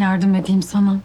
Yardım edeyim sana.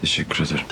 Teşekkür ederim.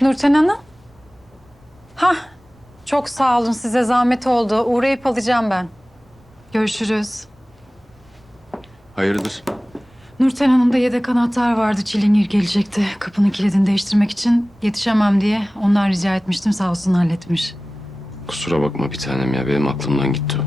Nurten Hanım. Hah, çok sağ olun. Size zahmet oldu. Uğrayıp alacağım ben. Görüşürüz. Hayırdır? Nurten Hanım'da yedek anahtar vardı. Çilingir gelecekti. Kapının kilidini değiştirmek için. Yetişemem diye ondan rica etmiştim. Sağ olsun halletmiş. Kusura bakma bir tanem ya. Benim aklımdan gitti o.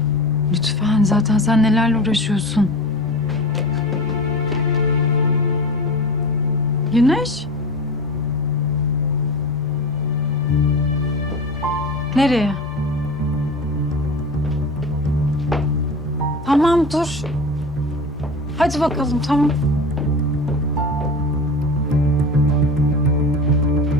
Lütfen zaten sen nelerle uğraşıyorsun. Güneş. Nereye? Tamam dur. Hadi bakalım tamam.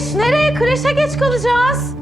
Güneş nereye? Kreşe geç kalacağız.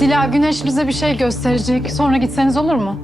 Dila Güneş bize bir şey gösterecek. Sonra gitseniz olur mu?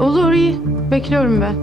Olur iyi. Bekliyorum ben.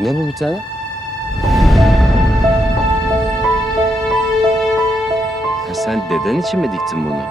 Ne bu bir tane? Ya sen deden için mi diktin bunu?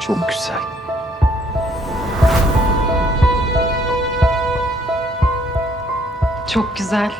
Çok güzel. Çok güzel.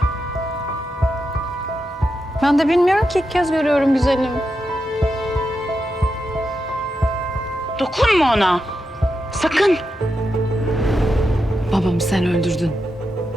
Ben de bilmiyorum ki ilk kez görüyorum güzelim. Dokunma ona. Sakın. Babamı sen öldürdün.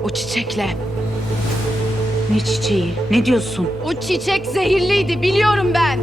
O çiçekle. Ne çiçeği? Ne diyorsun? O çiçek zehirliydi biliyorum ben.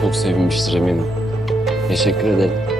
Çok sevinmiştir eminim. Teşekkür ederim.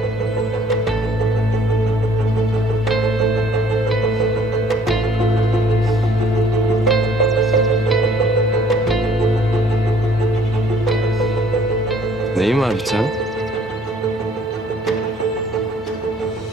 Neyin var bir tane?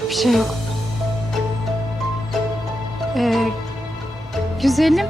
Bir şey yok. Ee, güzelim.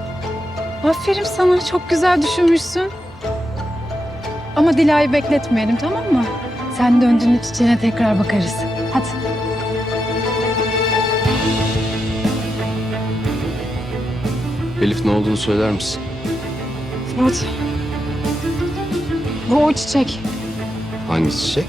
Aferin sana. Çok güzel düşünmüşsün. Ama Dila'yı bekletmeyelim tamam mı? Sen döndüğünde çiçeğine tekrar bakarız. Hadi. Elif ne olduğunu söyler misin? Fırat. Bu o çiçek. Hangi çiçek?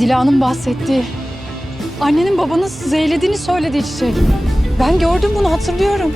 Dila'nın bahsettiği. Annenin babanın zehirlediğini söylediği çiçek. Ben gördüm bunu hatırlıyorum.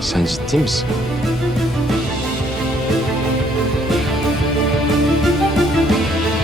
Sen ciddi misin?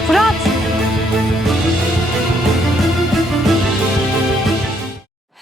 Fırat!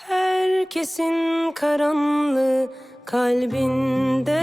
Herkesin karanlığı kalbinde